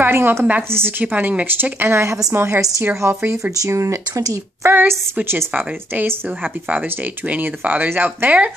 everybody, and welcome back. This is a Couponing Mixed Chick, and I have a small Harris Teeter haul for you for June 21st, which is Father's Day, so happy Father's Day to any of the fathers out there.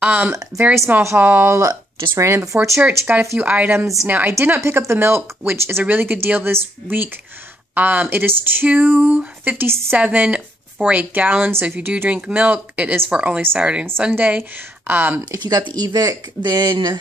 Um, very small haul, just ran in before church, got a few items. Now, I did not pick up the milk, which is a really good deal this week. Um, it is two fifty seven for a gallon, so if you do drink milk, it is for only Saturday and Sunday. Um, if you got the EVIC, then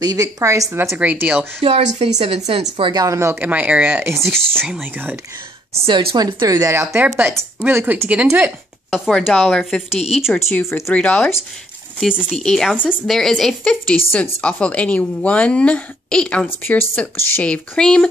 EVIC price, then that's a great deal. $2.57 for a gallon of milk in my area is extremely good. So just wanted to throw that out there, but really quick to get into it. For $1.50 each or two for $3. This is the 8 ounces. There is a 50 cents off of any one 8 ounce pure silk shave cream.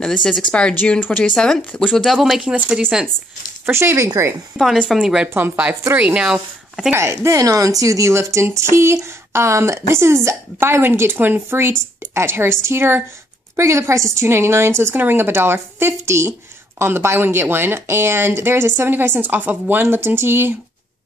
Now this is expired June 27th, which will double making this 50 cents for shaving cream. Coupon is from the Red Plum 5-3. Now, I think I then on to the Lipton Tea. Um, this is buy one, get one free at Harris Teeter. Regular price is $2.99, so it's going to ring up $1.50 on the buy one, get one. And there is a 75 cents off of one Lipton Tea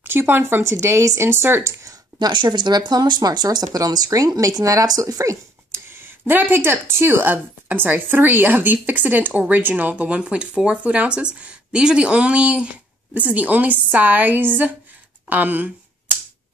coupon from today's insert. Not sure if it's the Red Plum or Smart Source. I'll put on the screen, making that absolutely free. Then I picked up two of, I'm sorry, three of the Fixodent Original, the 1.4 fluid ounces. These are the only, this is the only size um,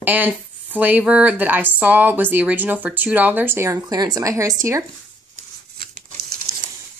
and flavor that I saw was the original for $2. They are on clearance at my Harris Teeter.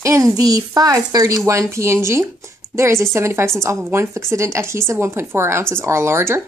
In the 531 P&G, there is a 75 cents off of one Fixodent adhesive, 1.4 ounces or larger.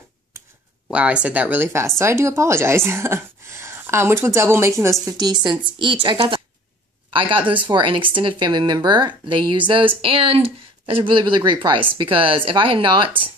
Wow, I said that really fast, so I do apologize. um, which will double, making those 50 cents each. I got the, I got those for an extended family member. They use those, and that's a really, really great price because if I had not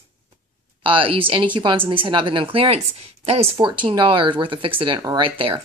uh, used any coupons and these had not been on clearance, that is $14 worth of Fixodent right there.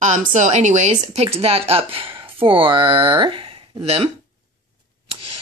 Um, so anyways, picked that up for them.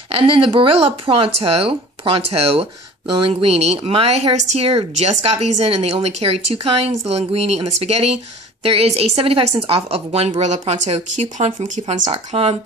And then the Barilla Pronto, Pronto, the linguine. My Harris Teeter just got these in and they only carry two kinds, the linguine and the spaghetti. There is a 75 cents off of one Barilla Pronto coupon from coupons.com.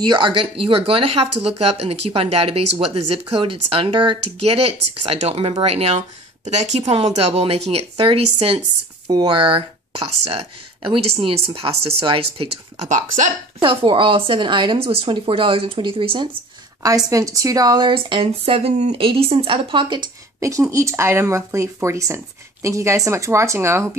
You are going you are going to have to look up in the coupon database what the zip code it's under to get it because I don't remember right now. But that coupon will double, making it 30 cents for pasta. And we just needed some pasta, so I just picked a box up. So for all seven items was $24.23. I spent $2.80 out of pocket, making each item roughly 40 cents. Thank you guys so much for watching. I hope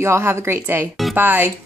you all have a great day. Bye.